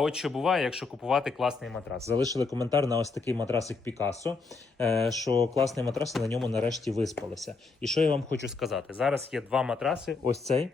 От що буває, якщо купувати класний матрас. Залишили коментар на ось такий матрасик Picasso, е, що класний матрас на ньому нарешті виспалися. І що я вам хочу сказати? Зараз є два матраси: ось цей.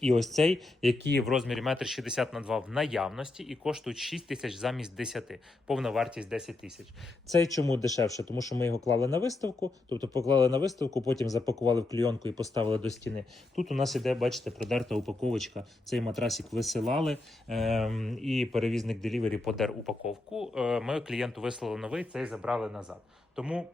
І ось цей, які в розмірі 1,60 на 2 в наявності і коштують 6 тисяч замість 10, повна вартість 10 тисяч. Цей чому дешевше? Тому що ми його клали на виставку, тобто поклали на виставку, потім запакували в клійонку і поставили до стіни. Тут у нас іде, бачите, продерта упаковочка. Цей матрасик висилали, ем, і перевізник делівері подер упаковку. Е, ми клієнту вислали новий, цей забрали назад. Тому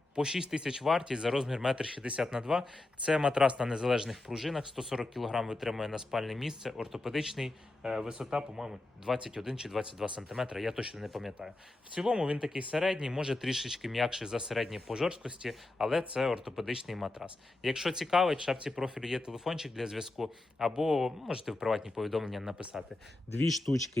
по 6 тисяч вартість за розмір 1,60 на 2. Це матрас на незалежних пружинах, 140 кг витримує на спальне місце, ортопедичний, е, висота, по-моєму, 21 чи 22 см, я точно не пам'ятаю. В цілому він такий середній, може трішечки м'якший за середній по жорсткості, але це ортопедичний матрас. Якщо цікавить, в шапці профілю є телефончик для зв'язку, або можете в приватні повідомлення написати. Дві штучки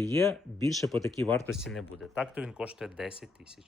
є, більше по такій вартості не буде. Так то він коштує 10 тисяч.